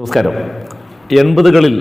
നമസ്കാരം. എൺപതുകളിൽ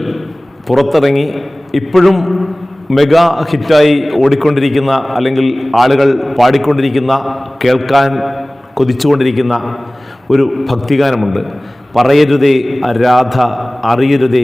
പുറത്തിറങ്ങി ഇപ്പോഴും മെഗാ ഹിറ്റായി ഓടിക്കൊണ്ടിരിക്കുന്ന അല്ലെങ്കിൽ ആളുകൾ പാടിക്കൊണ്ടിരിക്കുന്ന കേൾക്കാൻ കൊതിച്ചുകൊണ്ടിരിക്കുന്ന ഒരു ഭക്തിഗാനമുണ്ട്. പറയരുതേ രാധ അറിയരുതേ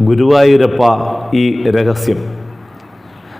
ഗുരുവായൂരപ്പ ഈ രഹസ്യം.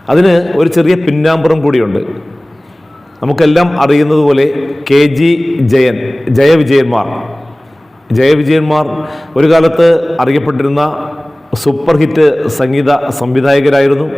അതിന് ഒരു ചെറിയ പിന്നാമ്പുറം കൂടിയുണ്ട്. നമുക്കെല്ലാം അറിയുന്നത് പോലെ കെ ജി ജയൻ ജയവിജയന്മാർ. ജയവിജയന്മാർ ഒരു കാലത്ത് അറിയപ്പെട്ടിരുന്ന സൂപ്പർ ഹിറ്റ് സംഗീത സംവിധായകരായിരുന്നു.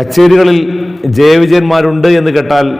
കച്ചേരികളിൽ ജയവിജയന്മാരുണ്ട് എന്ന് കേട്ടാൽ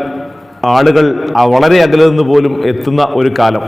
ആളുകൾ വളരെ അകലെ നിന്ന് പോലും എത്തുന്ന ഒരു കാലം.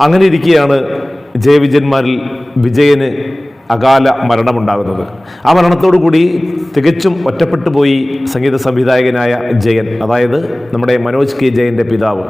അങ്ങനെ ഇരിക്കെയാണ് ജയവിജയന്മാരിൽ വിജയന് അകാല മരണമുണ്ടാകുന്നത്. ആ മരണത്തോടു കൂടി തികച്ചും ഒറ്റപ്പെട്ടു പോയി സംഗീത സംവിധായകനായ ജയൻ അതായത് നമ്മുടെ മനോജ് കെ ജയന്റെ പിതാവ്.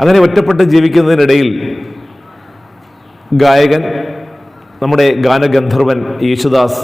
അങ്ങനെ ഒറ്റപ്പെട്ട് ജീവിക്കുന്നതിനിടയിൽ ഗായകൻ നമ്മുടെ ഗാനഗന്ധർവൻ യേശുദാസ്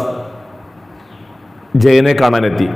ജയനെ കാണാനെത്തി.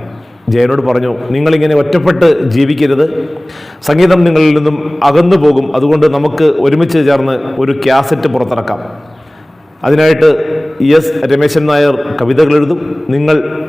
ജയനോട് പറഞ്ഞു നിങ്ങളിങ്ങനെ ഒറ്റപ്പെട്ട് ജീവിക്കരുത്. സംഗീതം നിങ്ങളിൽ നിന്നും അകന്നു പോകും. അതുകൊണ്ട് നമുക്ക് ഒരുമിച്ച് ചേർന്ന് ഒരു ക്യാസറ്റ് പുറത്തിറക്കാം. അതിനായിട്ട് എസ് രമേശൻ നായർ കവിതകൾ എഴുതും. നിങ്ങൾ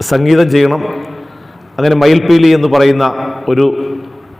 സംഗീതം ചെയ്യണം. അങ്ങനെ മയിൽപീലി എന്ന് പറയുന്ന ഒരു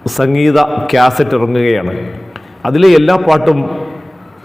സംഗീത ക്യാസറ്റ് ഇറങ്ങുകയാണ്. അതിലെ എല്ലാ പാട്ടും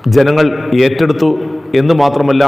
ജനങ്ങൾ ഏറ്റെടുത്തു എന്ന് മാത്രമല്ല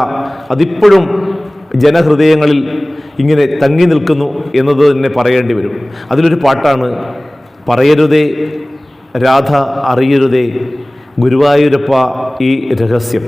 അതിപ്പോഴും ജനഹൃദയങ്ങളിൽ ഇങ്ങനെ തങ്ങി നിൽക്കുന്നു എന്നത് തന്നെ പറയേണ്ടി വരും. അതിലൊരു പാട്ടാണ് പറയരുതേ രാധ അറിയരുതേ ഗുരുവായൂരപ്പ ഈ രഹസ്യം.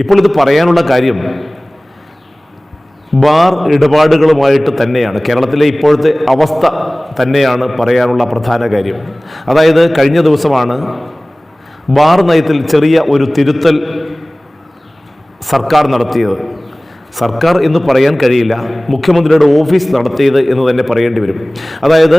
ഇപ്പോൾ ഇത് പറയാനുള്ള കാര്യം ബാർ ഇടപാടുകളുമായിട്ട് തന്നെയാണ്. കേരളത്തിലെ ഇപ്പോഴത്തെ അവസ്ഥ തന്നെയാണ് പറയാനുള്ള പ്രധാന കാര്യം. അതായത് കഴിഞ്ഞ ദിവസമാണ് ബാർ നയത്തിൽ ചെറിയ ഒരു തിരുത്തൽ സർക്കാർ നടത്തിയത്. സർക്കാർ എന്ന് പറയാൻ കഴിയില്ല. മുഖ്യമന്ത്രിയുടെ ഓഫീസ് നടത്തിയത് എന്ന് തന്നെ പറയേണ്ടി വരും. അതായത്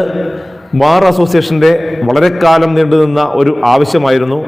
ബാർ അസോസിയേഷന്റെ വളരെ കാലം നീണ്ടുനിന്ന ഒരു ആവശ്യമായിരുന്നു.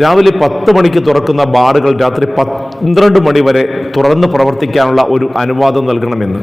രാവിലെ പത്ത് മണിക്ക് തുറക്കുന്ന ബാറുകൾ രാത്രി പന്ത്രണ്ട് മണി വരെ തുറന്ന് പ്രവർത്തിക്കാനുള്ള ഒരു അനുവാദം നൽകണമെന്ന്.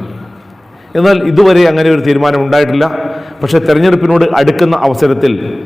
എന്നാൽ ഇതുവരെ അങ്ങനെ ഒരു തീരുമാനം ഉണ്ടായിട്ടില്ല. പക്ഷേ തെരഞ്ഞെടുപ്പിനോട് അടുക്കുന്ന അവസരത്തിൽ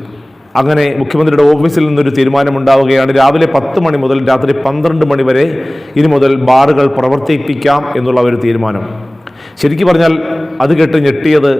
അങ്ങനെ മുഖ്യമന്ത്രിയുടെ ഓഫീസിൽ നിന്നൊരു തീരുമാനമുണ്ടാവുകയാണ്. രാവിലെ പത്ത് മണി മുതൽ രാത്രി പന്ത്രണ്ട് മണി വരെ ഇനി മുതൽ ബാറുകൾ പ്രവർത്തിപ്പിക്കാം എന്നുള്ള ഒരു തീരുമാനം. ശരിക്കും പറഞ്ഞാൽ അത് കേട്ട് ഞെട്ടിയത്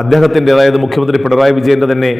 അദ്ദേഹത്തിന്റെ അതായത് മുഖ്യമന്ത്രി പിണറായി വിജയന്റെ തന്നെ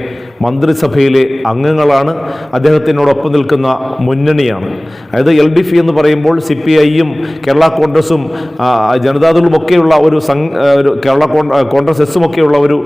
മന്ത്രിസഭയിലെ അംഗങ്ങളാണ്. അദ്ദേഹത്തിനോടൊപ്പം നിൽക്കുന്ന മുന്നണിയാണ്. അതായത് എൽ ഡി എന്ന് പറയുമ്പോൾ സി പി ഐയും കേരള കോൺഗ്രസും ജനതാദളുമൊക്കെയുള്ള ഒരു സംഘ ഒരു കേരള കോൺ കോൺഗ്രസ് എസും ഒരു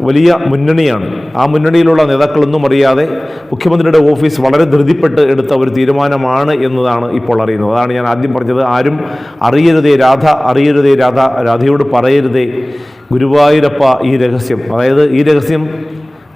വലിയ മുന്നണിയാണ്. ആ മുന്നണിയിലുള്ള നേതാക്കളൊന്നും അറിയാതെ മുഖ്യമന്ത്രിയുടെ ഓഫീസ് വളരെ ധൃതിപ്പെട്ട് എടുത്ത ഒരു തീരുമാനമാണ് എന്നതാണ് ഇപ്പോൾ അറിയുന്നത്. അതാണ് ഞാൻ ആദ്യം പറഞ്ഞത്. ആരും അറിയരുതേ രാധ അറിയരുതേ രാധ രാധയോട് പറയരുതേ ഗുരുവായൂരപ്പ ഈ രഹസ്യം. അതായത് ഈ രഹസ്യം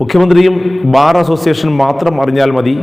മുഖ്യമന്ത്രിയും ബാർ അസോസിയേഷൻ മാത്രം അറിഞ്ഞാൽ മതി.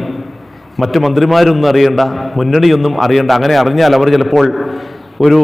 മറ്റു മന്ത്രിമാരൊന്നും അറിയേണ്ട മുന്നണിയൊന്നും അറിയേണ്ട. അങ്ങനെ അറിഞ്ഞാൽ അവർ ചിലപ്പോൾ ഒരു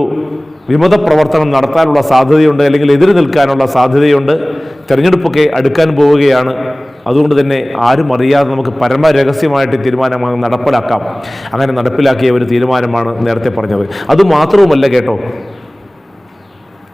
വിമത പ്രവർത്തനം നടത്താനുള്ള സാധ്യതയുണ്ട് അല്ലെങ്കിൽ എതിര് നിൽക്കാനുള്ള സാധ്യതയുണ്ട്. തെരഞ്ഞെടുപ്പൊക്കെ അടുക്കാൻ പോവുകയാണ്. അതുകൊണ്ട് തന്നെ ആരും അറിയാതെ നമുക്ക് പരമ രഹസ്യമായിട്ട് തീരുമാനം നടപ്പിലാക്കാം. അങ്ങനെ നടപ്പിലാക്കിയ ഒരു തീരുമാനമാണ് നേരത്തെ പറഞ്ഞത്. അത് അതുമാത്രവുമല്ല കേട്ടോ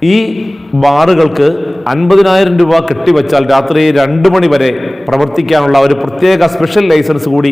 ഈ ബാറുകൾക്ക് അൻപതിനായിരം രൂപ കെട്ടിവെച്ചാൽ രാത്രി രണ്ട് മണി വരെ പ്രവർത്തിക്കാനുള്ള ഒരു പ്രത്യേക സ്പെഷ്യൽ ലൈസൻസ് കൂടി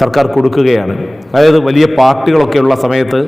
സർക്കാർ കൊടുക്കുകയാണ്. അതായത് വലിയ പാർട്ടികളൊക്കെയുള്ള സമയത്ത്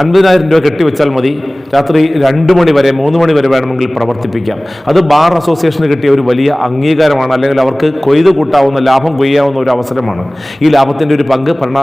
അൻപതിനായിരം രൂപ കെട്ടിവെച്ചാൽ മതി. രാത്രി രണ്ട് മണി വരെ മൂന്ന് മണി വരെ വേണമെങ്കിൽ പ്രവർത്തിപ്പിക്കാം. അത് ബാർ അസോസിയേഷന് കിട്ടിയ ഒരു വലിയ അംഗീകാരമാണ്. അല്ലെങ്കിൽ അവർക്ക് കൊയ്ത് കൂട്ടാവുന്ന ലാഭം കൊയ്യാവുന്ന ഒരു അവസരമാണ്. ഈ ലാഭത്തിന്റെ ഒരു പങ്ക് ഭരണ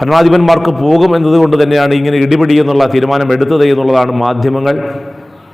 ഭരണാധിപന്മാർക്ക് പോകും എന്നതുകൊണ്ട് തന്നെയാണ് ഇങ്ങനെ ഇടിപിടി എന്നുള്ള തീരുമാനം എടുത്തത് എന്നുള്ളതാണ് മാധ്യമങ്ങൾ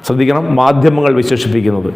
ശ്രദ്ധിക്കണം മാധ്യമങ്ങൾ വിശേഷിപ്പിക്കുന്നത്.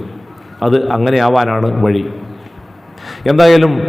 അത് അങ്ങനെ ആവാനാണ് വഴി. എന്തായാലും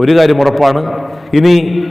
ഒരു കാര്യം ഉറപ്പാണ്. ഇനി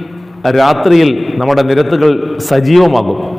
രാത്രിയിൽ നമ്മുടെ നിരത്തുകൾ സജീവമാകും.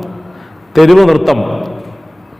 തെരുവ് നൃത്തം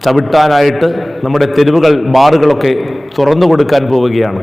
ചവിട്ടാനായിട്ട് നമ്മുടെ തെരുവുകൾ ബാറുകളൊക്കെ തുറന്നു കൊടുക്കാൻ പോവുകയാണ്.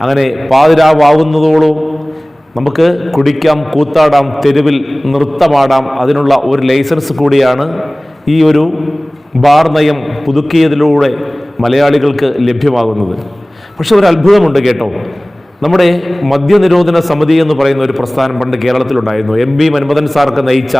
അങ്ങനെ പാതിരാവാകുന്നതോളം നമുക്ക് കുടിക്കാം കൂത്താടാം തെരുവിൽ നൃത്തമാടാം. അതിനുള്ള ഒരു ലൈസൻസ് കൂടിയാണ് ഈ ഒരു ബാർ നയം പുതുക്കിയതിലൂടെ മലയാളികൾക്ക് ലഭ്യമാകുന്നത്. പക്ഷെ ഒരു അത്ഭുതമുണ്ട് കേട്ടോ. നമ്മുടെ മദ്യനിരോധന സമിതി എന്ന് പറയുന്ന ഒരു പ്രസ്ഥാനം പണ്ട് കേരളത്തിലുണ്ടായിരുന്നു. എം വി മന്മഥൻ സാർക്ക് നയിച്ച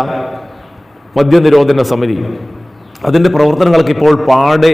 മദ്യനിരോധന സമിതി. അതിന്റെ പ്രവർത്തനങ്ങളൊക്കെ ഇപ്പോൾ പാടെ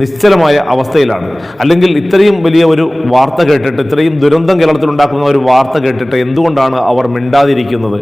നിശ്ചലമായ അവസ്ഥയിലാണ്. അല്ലെങ്കിൽ ഇത്രയും വലിയ ഒരു വാർത്ത കേട്ടിട്ട് ഇത്രയും ദുരന്തം കേരളത്തിൽ ഉണ്ടാക്കുന്ന ഒരു വാർത്ത കേട്ടിട്ട് എന്തുകൊണ്ടാണ് അവർ മിണ്ടാതിരിക്കുന്നത്?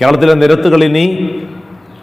കേരളത്തിലെ നിരത്തുകൾ ഇനി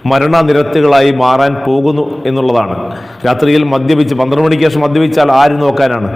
മരണനിരത്തുകളായി മാറാൻ പോകുന്നു എന്നുള്ളതാണ്. രാത്രിയിൽ മദ്യപിച്ച് പന്ത്രണ്ട് മണിക്ക് ശേഷം മദ്യപിച്ചാൽ ആര് നോക്കാനാണ്?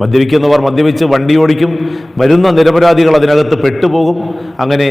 മദ്യപിക്കുന്നവർ മദ്യപിച്ച് വണ്ടി ഓടിക്കും വരുന്ന നിരപരാധികൾ അതിനകത്ത് പെട്ടുപോകും. അങ്ങനെ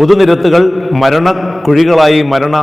പൊതുനിരത്തുകൾ മരണക്കുഴികളായി മരണ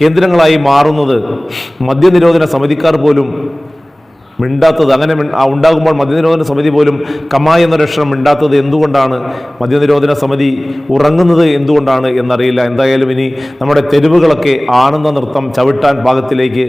കേന്ദ്രങ്ങളായി മാറുന്നത് മദ്യനിരോധന സമിതിക്കാർ പോലും മിണ്ടാത്തത്. അങ്ങനെ ഉണ്ടാകുമ്പോൾ മദ്യനിരോധന സമിതി പോലും കമായ എന്ന രക്ഷണം മിണ്ടാത്തത് എന്തുകൊണ്ടാണ്? മദ്യനിരോധന സമിതി ഉറങ്ങുന്നത് എന്തുകൊണ്ടാണ് എന്നറിയില്ല. എന്തായാലും ഇനി നമ്മുടെ തെരുവുകളൊക്കെ ആനന്ദ നൃത്തം ചവിട്ടാൻ പാകത്തിലേക്ക്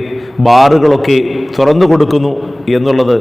ബാറുകളൊക്കെ തുറന്നു കൊടുക്കുന്നു എന്നുള്ളത്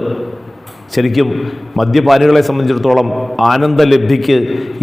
ശരിക്കും മദ്യപാനികളെ സംബന്ധിച്ചിടത്തോളം ആനന്ദലബ്ധിക്ക്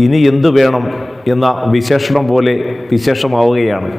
ഇനി എന്തു വേണം എന്ന വിശേഷണം പോലെ വിശേഷമാവുകയാണ്.